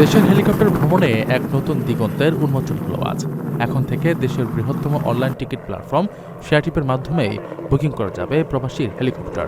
দেশের হেলিকপ্টার ভ্রমণে এক নতুন দিগন্তের উন্মোচন হলো আজ। এখন থেকে দেশের বৃহত্তম অনলাইন টিকিট প্ল্যাটফর্ম শেয়ারটিপের মাধ্যমে বুকিং করা যাবে প্রবাসীর হেলিকপ্টার।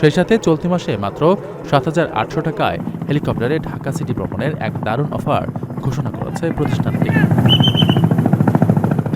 সেই সাথে চলতি মাসে মাত্র সাত হাজার আটশো টাকায় হেলিকপ্টারে ঢাকা সিটি ভ্রমণের এক দারুণ অফার ঘোষণা করেছে প্রতিষ্ঠানটি।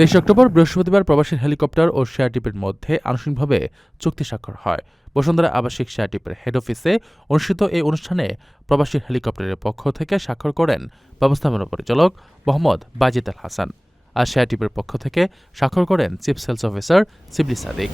তেইশ অক্টোবর বৃহস্পতিবার প্রবাসীর হেলিকপ্টার ও শেয়ারটিপের মধ্যে আনুষ্ঠানিকভাবে চুক্তি স্বাক্ষর হয়। বসুন্ধরা আবাসিক শেয়ারটিপের হেড অফিসে অনুষ্ঠিত এই অনুষ্ঠানে প্রবাসীর হেলিকপ্টারের পক্ষ থেকে স্বাক্ষর করেন ব্যবস্থাপনা পরিচালক মোহাম্মদ বাজিদ আল হাসান। আর শেয়ারটিপের পক্ষ থেকে স্বাক্ষর করেন chief sales officer Sibli Sadiq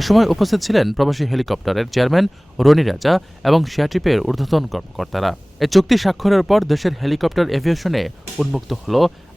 এ সময় উপস্থিত ছিলেন প্রবাসী হেলিকপ্টারের চেয়ারম্যান রনি রাজা এবং শেয়ারটিপের ঊর্ধ্বতন কর্মকর্তারা। এ চুক্তি স্বাক্ষরের পর দেশের হেলিকপ্টার এভিয়েশনে উন্মুক্ত হল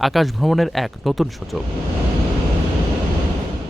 আকাশ ভ্রমণের এক নতুন সুযোগ।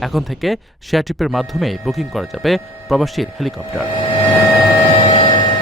এখন থেকে শেয়ারটিপের মাধ্যমে বুকিং করা যাবে প্রবাসীর হেলিকপ্টার।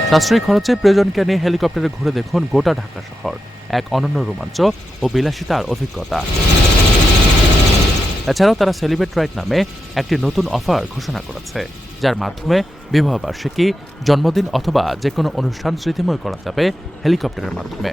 সাশ্রয়ী খরচে প্রয়োজনকে নিয়ে হেলিকপ্টারে ঘুরে দেখুন গোটা ঢাকা শহর। এক অনন্য রোমাঞ্চ ও বিলাসিতার অভিজ্ঞতা। এছাড়াও তারা সেলিব্রেট রাইট নামে একটি নতুন অফার ঘোষণা করেছে, যার মাধ্যমে বিবাহবার্ষিকী, জন্মদিন অথবা যে কোনো অনুষ্ঠান স্মৃতিময় করা যাবে হেলিকপ্টারের মাধ্যমে।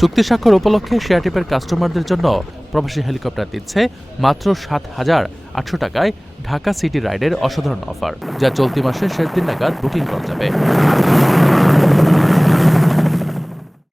চুক্তি স্বাক্ষর উপলক্ষে শেয়ারটিপের কাস্টমারদের জন্য প্রবাসী হেলিকপ্টার দিচ্ছে মাত্র সাত হাজার আটশো টাকায় ঢাকা সিটি রাইডের অসাধারণ অফার, যা চলতি মাসের শেষ দিন নাগাদ বুকিং করা যাবে।